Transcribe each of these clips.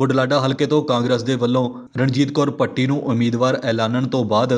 ਬੁਢਲਾਡਾ ਹਲਕੇ ਤੋਂ ਕਾਂਗਰਸ ਦੇ ਵੱਲੋਂ ਰਣਜੀਤ ਕੌਰ ਪੱਟੀ ਨੂੰ ਉਮੀਦਵਾਰ ਐਲਾਨਣ ਤੋਂ ਬਾਅਦ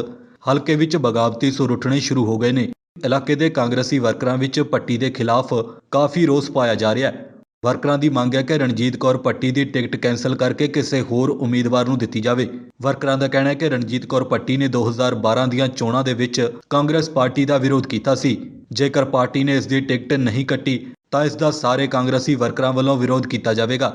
ਹਲਕੇ ਵਿੱਚ ਬਗਾਵਤੀ ਸੁਰ ਉੱਠਣੇ ਸ਼ੁਰੂ ਹੋ ਗਏ ਨੇ। ਇਲਾਕੇ ਦੇ ਕਾਂਗਰਸੀ ਵਰਕਰਾਂ ਵਿੱਚ ਪੱਟੀ ਦੇ ਖਿਲਾਫ ਕਾਫੀ ਰੋਸ ਪਾਇਆ ਜਾ ਰਿਹਾ ਹੈ। ਵਰਕਰਾਂ ਦੀ ਮੰਗ ਹੈ ਕਿ ਰਣਜੀਤ ਕੌਰ ਪੱਟੀ ਦੀ ਟਿਕਟ ਕੈਂਸਲ ਕਰਕੇ ਕਿਸੇ ਹੋਰ ਉਮੀਦਵਾਰ ਨੂੰ ਦਿੱਤੀ ਜਾਵੇ। ਵਰਕਰਾਂ ਦਾ ਕਹਿਣਾ ਹੈ ਕਿ ਰਣਜੀਤ ਕੌਰ ਪੱਟੀ ਨੇ 2012 ਦੀਆਂ ਚੋਣਾਂ ਦੇ ਵਿੱਚ ਕਾਂਗਰਸ ਪਾਰਟੀ ਦਾ ਵਿਰੋਧ ਕੀਤਾ ਸੀ। ਜੇਕਰ ਪਾਰਟੀ ਨੇ ਇਸ ਦੀ ਟਿਕਟ ਨਹੀਂ ਕੱਟੀ, ਤਾਂ ਇਸ ਦਾ ਸਾਰੇ ਕਾਂਗਰਸੀ ਵਰਕਰਾਂ ਵੱਲੋਂ ਵਿਰੋਧ ਕੀਤਾ ਜਾਵੇਗਾ।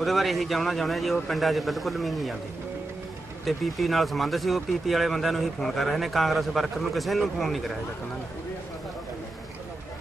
ਉਹਦੇ ਬਾਰੇ ਇਹੀ ਜਾਣਨਾ ਚਾਹੁੰਦੇ ਜੀ ਉਹ ਪਿੰਡਾਂ 'ਚ ਬਿਲਕੁਲ ਵੀ ਨਹੀਂ ਜਾਂਦੇ ਤੇ ਪੀਪੀ ਨਾਲ ਸੰਬੰਧ ਸੀ ਉਹ ਪੀਪੀ ਵਾਲੇ ਬੰਦਿਆਂ ਨੂੰ ਹੀ ਫੋਨ ਕਰ ਰਹੇ ਨੇ ਕਾਂਗਰਸ ਵਰਕਰ ਨੂੰ ਕਿਸੇ ਨੂੰ ਫੋਨ ਨਹੀਂ ਹਜੇ ਤੱਕ ਉਹਨਾਂ ਨੇ।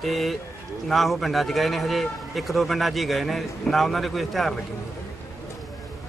ਤੇ ਨਾ ਉਹ ਪਿੰਡਾਂ 'ਚ ਗਏ ਨੇ ਹਜੇ ਇੱਕ ਦੋ ਪਿੰਡਾਂ 'ਚ ਹੀ ਗਏ ਨੇ ਨਾ ਉਹਨਾਂ ਦੇ ਕੋਈ ਇਸ਼ਤਿਹਾਰ ਲੱਗੇ ਨੇ।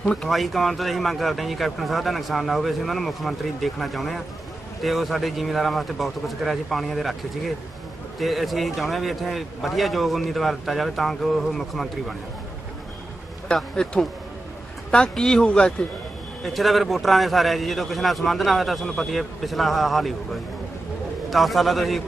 ਹੁਣ ਹਵਾਈ ਕਮਾਨ ਤੋਂ ਅਸੀਂ ਮੰਗ ਕਰਦੇ ਹਾਂ ਜੀ ਕੈਪਟਨ ਸਾਹਿਬ ਦਾ ਨੁਕਸਾਨ ਨਾ ਹੋਵੇ ਅਸੀਂ ਉਹਨਾਂ ਨੂੰ ਮੁੱਖ ਮੰਤਰੀ ਦੇਖਣਾ ਚਾਹੁੰਦੇ ਆ ਤੇ ਉਹ ਸਾਡੇ ਜ਼ਿਮੀਂਦਾਰਾਂ ਵਾਸਤੇ ਬਹੁਤ ਕੁਝ ਕਰਿਆ ਸੀ ਪਾਣੀਆਂ ਦੇ ਰਾਖੇ ਸੀਗੇ। ਤੇ ਅਸੀਂ ਇਹੀ ਚਾਹੁੰਦੇ ਵੀ ਇੱਥੇ ਵਧੀਆ ਯੋਗ ਉਮੀਦਵਾਰ ਦਿੱਤਾ ਜਾਵੇ ਤਾਂ ਕਿ ਉਹ ਮੁੱਖ ਮੰਤਰੀ ਬਣ ਜਾਵੇ ਆ, ਇੱਥੋਂ। ਤਾਂ ਕੀ ਹੋਊਗਾ ਇੱਥੇ? ਇੱਥੇ ਤਾਂ ਫਿਰ ਵੋਟਰਾਂ ਨੇ ਸਾਰੇ ਜੀ ਜਦੋਂ ਕਿਸੇ ਨਾਲ ਸੰਬੰਧ ਨਾ ਹੋਵੇ ਤਾਂ ਤੁਹਾਨੂੰ ਪਤਾ ਹੀ ਹੈ ਪਿਛਲਾ ਹਾ- ਹਾਲ ਹੀ ਹੋਊਗਾ ਜੀ। 10 ਸਾਲਾਂ ਤੋਂ ਅਸੀਂ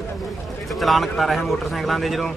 ਚਲਾਨ ਕਟਾ ਰਹੇ ਹਾਂ ਮੋਟਰਸਾਈਕਲਾਂ ਦੇ, ਜਦੋਂ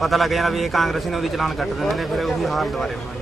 ਪਤਾ ਲੱਗ ਜਾਂਦਾ ਵੀ ਇਹ ਕਾਂਗਰਸੀ ਨੇ ਉਹਦੀ ਚਲਾਨ ਕੱਟ ਦਿੰਦੇ ਨੇ, ਫਿਰ ਉਹੀ ਹਾਲ ਦੁਬਾਰੇ ਹੋਣਾ ਜੀ।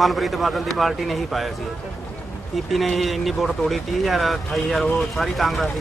ਮਨਪ੍ਰੀਤ ਬਾਦਲ ਦੀ ਪਾਰਟੀ ਨੇ ਹੀ ਪਾਇਆ ਸੀ। ਪੀਪੀ ਨੇ ਹੀ ਇੰਨੀ ਵੋਟ ਤੋੜੀ 30000 28000 ਉਹ ਸਾਰੀ ਕਾਂਗਰਸ ਦੀ।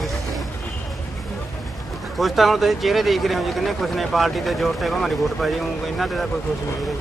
ਖੁਸ਼ ਤਾਂ ਹੁਣ ਤੁਸੀਂ ਚਿਹਰੇ ਦੇਖ ਰਹੇ ਹੋ ਜੀ, ਕਿੰਨੇ ਖੁਸ਼ ਨੇ, ਪਾਰਟੀ ਦੇ ਜ਼ੋਰ ਤੇ ਭਾਵੇਂ ਵੋਟ ਪਾਈ, ਜੀ ਊਂ ਇਹਨਾਂ ਤੇ ਤਾਂ ਕੋਈ ਖੁਸ਼ ਨਹੀਂ ਹੈਗੇ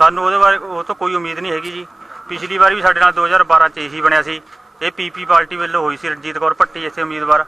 ਸਾਨੂੰ ਉਹਦੇ ਬਾਰੇ ਉਹ ਤੋਂ ਕੋਈ ਉਮੀਦ ਨਹੀਂ ਹੈਗੀ ਜੀ। ਪਿਛਲੀ ਵਾਰ ਵੀ ਸਾਡੇ ਨਾਲ 2012 ਚ ਇਹੀ ਬਣਿਆ ਸੀ। ਇਹ ਪੀਪੀ ਪਾਰਟੀ ਵੱਲੋਂ ਹੋਈ ਸੀ ਰਣਜੀਤ ਕੌਰ ਭੱਟੀ ਇੱਥੇ ਉਮੀਦਵਾਰ।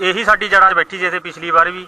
ਇਹੀ ਸਾਡੀ ਜੜ੍ਹਾਂ 'ਚ ਬੈਠੀ ਸੀ ਇੱਥੇ ਪਿਛਲੀ ਵਾਰ ਵੀ।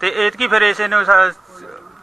ਤੇ ਐਤਕੀ ਫਿਰ ਇਸੇ ਨੂੰ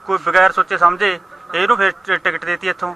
ਕੋਈ ਬਗੈਰ ਸੋਚੇ ਸਮਝੇ ਇਹਨੂੰ ਫਿਰ ਟਿਕਟ ਦਿੱਤੀ ਇੱਥੋਂ।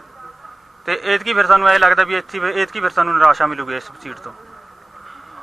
ਤੇ ਐਤਕੀ ਫਿਰ ਸਾਨੂੰ ਇਹ ਲੱਗਦਾ ਵੀ ਇੱਥੇ ਐਤਕੀ ਫਿਰ ਸਾਨੂੰ ਨਿਰਾਸ਼ਾ ਮਿਲੂਗੀ ਇਸ ਸੀਟ ਤੋਂ।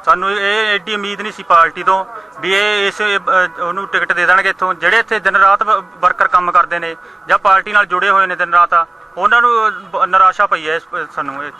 ਸਾਨੂੰ ਇਹ ਐਡੀ ਉਮੀਦ ਨਹੀਂ ਸੀ ਪਾਰਟੀ ਤੋਂ ਵੀ ਇਹ ਇਸ ਅਹ, ਉਹਨੂੰ ਟਿਕਟ ਦੇ ਦੇਣਗੇ ਇੱਥੋਂ। ਜਿਹੜੇ ਇੱਥੇ ਦਿਨ ਰਾਤ ਵਰਕਰ ਕੰਮ ਕਰਦੇ ਨੇ ਜਾਂ ਪਾਰਟੀ ਨਾਲ ਜੁੜੇ ਹੋਏ ਨੇ ਦਿਨ ਰਾਤ ਉਹਨਾਂ ਨੂੰ ਨਿਰਾਸ਼ਾ ਪਈ ਹੈ ਸਾਨੂੰ ਇਹ।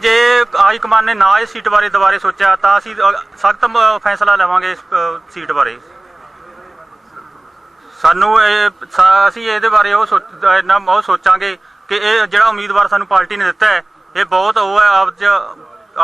ਜੇ ਹਾਈ ਕਮਾਨ ਨੇ ਨਾ ਇਸ ਸੀਟ ਬਾਰੇ ਦੁਬਾਰੇ ਸੋਚਿਆ ਤਾਂ ਅਸੀਂ ਸਖਤ ਫੈਸਲਾ ਲਵਾਂਗੇ ਇਸ ਸੀਟ ਬਾਰੇ। ਸਾਨੂੰ ਇਹ ਅਸੀਂ ਇਹਦੇ ਬਾਰੇ ਉਹ ਸੋਚ ਇੰਨਾ ਉਹ ਸੋਚਾਂਗੇ ਕਿ ਇਹ ਜਿਹੜਾ ਉਮੀਦਵਾਰ ਸਾਨੂੰ ਪਾਰਟੀ ਨੇ ਦਿੱਤਾ ਹੈ ਇਹ ਬਹੁਤ ਉਹ ਹੈ ਆਪ ਚ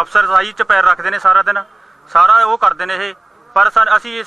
ਅਫਸਰਸ਼ਾਹੀ ਚ ਪੈਰ ਰੱਖਦੇ ਨੇ ਸਾਰਾ ਦਿਨ। ਸਾਰਾ ਉਹ ਕਰਦੇ ਨੇ ਇਹ। ਪਰ ਸਾ- ਅਸੀਂ ਇਸ,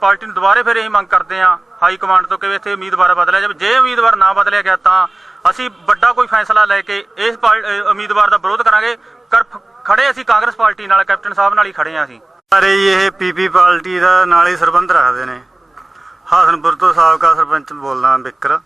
ਪਾਰਟੀ ਨੂੰ ਦੁਬਾਰੇ ਫਿਰ ਇਹੀ ਮੰਗ ਕਰਦੇ ਹਾਂ ਹਾਈ ਕਮਾਂਡ ਤੋਂ ਕਿ ਇੱਥੇ ਉਮੀਦਵਾਰ ਬਦਲਿਆ ਜਾਵੇ। ਜੇ ਉਮੀਦਵਾਰ ਨਾ ਬਦਲਿਆ ਗਿਆ ਤਾਂ ਅਸੀਂ ਵੱਡਾ ਕੋਈ ਫੈਸਲਾ ਲੈ ਕੇ ਇਸ ਉਮੀਦਵਾਰ ਦਾ ਵਿਰੋਧ ਕਰਾਂਗੇ। ਖੜੇ ਅਸੀਂ ਕਾਂਗਰਸ ਪਾਰਟੀ ਨਾਲ ਕੈਪਟਨ ਸਾਹਿਬ ਨਾਲ ਹੀ ਖੜੇ ਹਾਂ ਅਸੀਂ। ਸਾਰੇ ਇਹ ਪੀਪੀ ਪਾਰਟੀ ਦਾ ਨਾਲ ਹੀ ਸਰਬੰਧ ਰੱਖਦੇ ਨੇ। ਹਾਸਨਪੁਰ ਤੋਂ ਸਾਬਕਾ ਸਰਪੰਚ ਬੋਲਦਾ ਬਿਕਰ।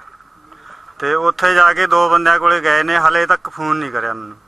ਤੇ ਉੱਥੇ ਜਾ ਕੇ ਦੋ ਬੰਦਿਆਂ ਕੋਲੇ ਗਏ ਨੇ ਹਲੇ ਤੱਕ ਫੋਨ ਨਹੀਂ ਕਰਿਆ ਮੈਨੂੰ।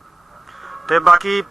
ਤੇ ਬਾਕੀ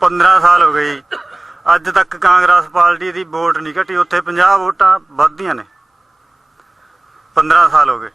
15 ਸਾਲ ਹੋ ਗਏ ਜੀ। ਅੱਜ ਤੱਕ ਕਾਂਗਰਸ ਪਾਰਟੀ ਦੀ ਵੋਟ ਨਹੀਂ ਘਟੀ ਉੱਥੇ 50 ਵੋਟਾਂ ਵੱਧਦੀਆਂ ਨੇ। 15 ਸਾਲ ਹੋ ਗਏ।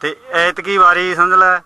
ਤੇ ਐਤਕੀ ਵਾਰੀ ਸਮਝ ਲੈ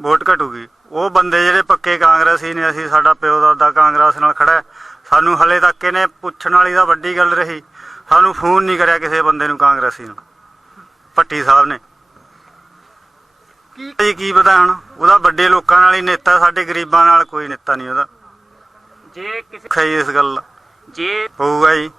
ਵੋਟ ਘਟੂਗੀ। ਉਹ ਬੰਦੇ ਜਿਹੜੇ ਪੱਕੇ ਕਾਂਗਰਸੀ ਨੇ ਅਸੀਂ ਸਾਡਾ ਪਿਓ ਦਾਦਾ ਕਾਂਗਰਸ ਨਾਲ ਖੜਾ। ਸਾਨੂੰ ਹਲੇ ਤੱਕ ਇਹਨੇ ਪੁੱਛਣ ਵਾਲੀ ਦਾ ਵੱਡੀ ਗੱਲ ਰਹੀ। ਸਾਨੂੰ ਫੋਨ ਨਹੀਂ ਕਰਿਆ ਕਿਸੇ ਬੰਦੇ ਨੂੰ ਕਾਂਗਰਸੀ ਨੂੰ। ਭੱਟੀ ਸਾਹਿਬ ਨੇ। ਕੀ ਕੀ ਪਤਾ ਹੁਣ? ਉਹਦਾ ਵੱਡੇ ਲੋਕਾਂ ਨਾਲ ਹੀ ਨੇਤਾ ਸਾਡੇ ਗਰੀਬਾਂ ਨਾਲ ਕੋਈ ਨੇਤਾ ਨਹੀਂ ਉਹਦਾ। ਜੇ ਕਿਸੇ ਖਈ ਇਸ ਗੱਲ ਦਾ। ਜੇ ਹੋਊਗਾ ਜੀ।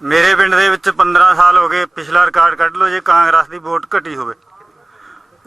ਮੇਰੇ ਪਿੰਡ ਦੇ ਵਿੱਚ 15 ਸਾਲ ਹੋ ਗਏ ਪਿਛਲਾ ਰਿਕਾਰਡ ਕੱਢ ਲਓ ਜੇ ਕਾਂਗਰਸ ਦੀ ਵੋਟ ਘਟੀ ਹੋਵੇ।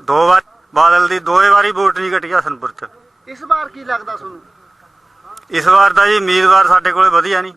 ਦੋ ਵਾਰ ਬਾਦਲ ਦੀ ਦੋਏ ਵਾਰੀ ਵੋਟ ਨਹੀਂ ਘਟੀ ਹਸਨਪੁਰ ਚ। ਇਸ ਵਾਰ ਕੀ ਲੱਗਦਾ ਤੁਹਾਨੂੰ? ਇਸ ਵਾਰ ਤਾਂ ਜੀ ਉਮੀਦਵਾਰ ਸਾਡੇ ਕੋਲੇ ਵਧੀਆ ਨਹੀਂ।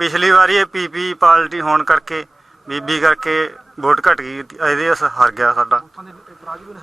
ਪਿਛਲੀ ਵਾਰੀ ਇਹ ਪੀਪੀ ਪਾਰਟੀ ਹੋਣ ਕਰਕੇ ਬੀਬੀ ਕਰਕੇ ਵੋਟ ਘਟ ਗਈ ਇਹਦੇ ਅਸ ਹਾਰ ਗਿਆ ਸਾਡਾ।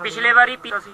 ਪਿਛਲੇ ਵਾਰੀ ਸੀ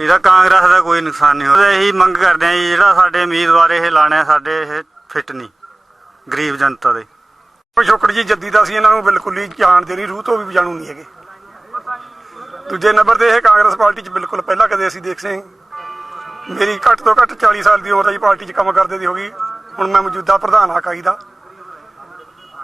ਇਹਦਾ ਕਾਂਗਰਸ ਦਾ ਕੋਈ ਨੁਕਸਾਨ ਨਹੀਂ ਹੋਇਆ। ਇਹੀ ਮੰਗ ਕਰਦੇ ਆ ਜੀ, ਜਿਹੜਾ ਸਾਡੇ ਉਮੀਦਵਾਰ ਇਹ ਲਾਣੇ ਸਾਡੇ ਇਹ ਫਿੱਟ ਨਹੀਂ, ਗਰੀਬ ਜਨਤਾ ਦੇ। ਪਿਛੋਕੜ ਜੀ, ਜੱਦੀ ਦਾ ਸੀ ਇਹਨਾਂ ਨੂੰ ਬਿਲਕੁਲ ਹੀ ਜਾਣਦੇ ਨਹੀਂ ਰੂਹ ਤੋਂ ਵੀ ਜਾਣੂ ਨਹੀਂ ਹੈਗੇ। ਦੂਜੇ ਨੰਬਰ ਤੇ ਇਹ ਕਾਂਗਰਸ ਪਾਰਟੀ 'ਚ ਬਿਲਕੁਲ ਪਹਿਲਾਂ ਕਦੇ ਅਸੀਂ ਦੇਖ ਸੇ। ਮੇਰੀ ਘੱਟ ਤੋਂ ਘੱਟ 40 ਸਾਲ ਦੀ ਉਮਰ ਦਾ ਜੀ ਪਾਰਟੀ 'ਚ ਕੰਮ ਕਰਦੇ ਦੀ ਹੋ ਗਈ। ਹੁਣ ਮੈਂ ਮੌਜੂਦਾ ਪ੍ਰਧਾਨ ਆਕਾਈ ਦਾ।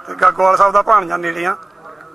ਤੇ ਗਾਗੋਵਾਲ ਸਾਹਿਬ ਦਾ ਭਾਣਜਾ ਨੇੜੇ ਆ,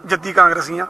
ਜੱਦੀ ਕਾਂਗਰਸੀਆਂ।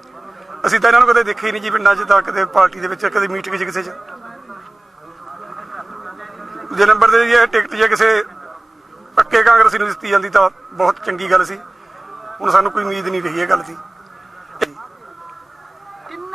ਅਸੀਂ ਤਾਂ ਇਹਨਾਂ ਨੂੰ ਕਦੇ ਦੇਖੇ ਹੀ ਨਹੀਂ ਜੀ ਪਿੰਡਾਂ 'ਚ, ਤਾਂ ਕਦੇ ਪਾਰਟੀ ਦੇ ਵਿੱਚ, ਕਦੇ ਮੀਟਿੰਗ 'ਚ ਕਿਸੇ 'ਚ। ਦੂਜੇ ਨੰਬਰ ਤੇ ਜੇ ਟਿਕਟ ਜੇ ਕਿਸੇ ਪੱਕੇ ਕਾਂਗਰਸੀ ਨੂੰ ਦਿੱਤੀ ਜਾਂਦੀ ਤਾਂ ਬਹੁਤ ਚੰਗੀ ਗੱਲ ਸੀ। ਹੁਣ ਸਾਨੂੰ ਕੋਈ ਉਮੀਦ ਨਹੀਂ ਰਹੀ ਇਹ ਗੱਲ ਦੀ।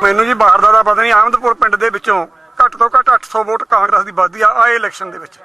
ਮੈਨੂੰ ਜੀ ਬਾਹਰ ਦਾ ਪਤਾ ਨਹੀਂ, ਆਮਦਪੁਰ ਪਿੰਡ ਦੇ ਵਿੱਚੋਂ ਘੱਟ ਤੋਂ ਘੱਟ 800 ਵੋਟ ਕਾਂਗਰਸ ਦੀ ਵੱਧਦੀ ਆ, ਆਏ ਇਲੈਕਸ਼ਨ ਦੇ ਵਿੱਚ।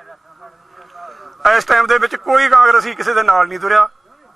ਇਸ ਟਾਈਮ ਦੇ ਵਿੱਚ ਕੋਈ ਕਾਂਗਰਸੀ ਕਿਸੇ ਦੇ ਨਾਲ ਨਹੀਂ ਤੁਰਿਆ,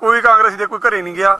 ਕੋਈ ਕਾਂਗਰਸੀ ਦੇ ਕੋਈ ਘਰੇ ਨਹੀਂ ਗਿਆ,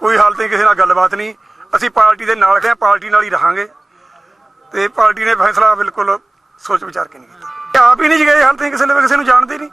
ਕੋਈ ਹਾਲਤ ਤੇ ਕਿਸੇ ਨਾਲ ਗੱਲਬਾਤ ਨਹੀਂ। ਅਸੀਂ ਪਾਰਟੀ ਦੇ ਨਾਲ ਖੜੇ ਪਾਰਟੀ ਨਾਲ ਹੀ ਰਹਾਂਗੇ। ਤੇ ਪਾਰਟੀ ਨੇ ਫੈਸਲਾ ਬਿਲਕੁਲ ਸੋਚ ਵਿਚਾਰ ਕੇ ਨਹੀਂ ਕੀਤਾ। ਆਪ ਹੀ ਨਹੀਂ ਗਏ ਹਾਲ ਤੇ ਕਿਸੇ ਨੇ ਕਿਸੇ ਨੂੰ ਜਾਣਦੇ ਨਹੀਂ।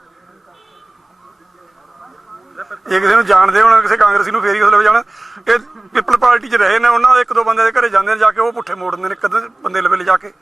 ਜੇ ਕਿਸੇ ਨੂੰ ਜਾਣਦੇ ਹੋਣ, ਕਿਸੇ ਕਾਂਗਰਸੀ ਨੂੰ ਫੇਰ ਉਸ ਲਵੇ ਜਾਣ। ਇਹ ਪਿਪਲ ਪਾਰਟੀ 'ਚ ਰਹੇ ਨੇ, ਉਹਨਾਂ ਦੇ ਇੱਕ ਦੋ ਬੰਦੇ ਦੇ ਘਰੇ ਜਾਂਦੇ ਨੇ ਜਾ ਕੇ, ਉਹ ਪੁੱਠੇ ਮੋੜ ਨੇ ਕਦੇ ਬੰਦੇ ਲਵੇ ਲੈ ਕੇ।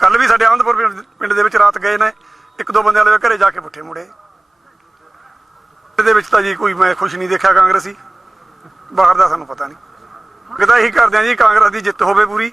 ਕੱਲ ਵੀ ਸਾਡੇ ਆਨੰਦਪੁਰ ਪਿੰਡ- ਦੇ ਵਿੱਚ ਰਾਤ ਗਏ ਨੇ, ਇੱਕ ਦੋ ਬੰਦਿਆਂ ਲਵੇ ਘਰੇ ਜਾ ਕੇ ਪੁੱਠੇ ਮੋੜੇ। ਇਹਦੇ ਵਿੱਚ ਤਾਂ ਜੀ ਕੋਈ ਮੈਂ ਖੁਸ਼ ਨਹੀਂ ਦੇਖਿਆ ਕਾਂਗਰਸੀ। ਬਾਹਰ ਦਾ ਸਾਨੂੰ ਪਤਾ ਨਹੀਂ। ਕਿਤਾ ਇਹੀ ਕਰਦੇ ਆ ਜੀ, ਕਾਂਗਰਸ ਦੀ ਜਿੱਤ ਹੋਵੇ ਪੂਰੀ।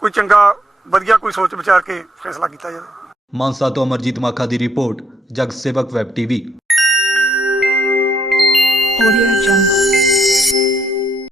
ਕੋਈ ਚੰਗਾ, ਵਧੀਆ ਕੋਈ ਸੋਚ ਵਿਚਾਰ ਕੇ ਫੈਸਲਾ ਕੀਤਾ ਜਾਵੇ। ਮਾਨਸਾ ਤੋਂ ਅਮਰਜੀਤ ਮਾਖਾ ਦੀ ਰਿਪੋਰਟ ਜਗ ਸੇਵਕ ਵੈਬ ਟੀਵੀ Audio Jungle.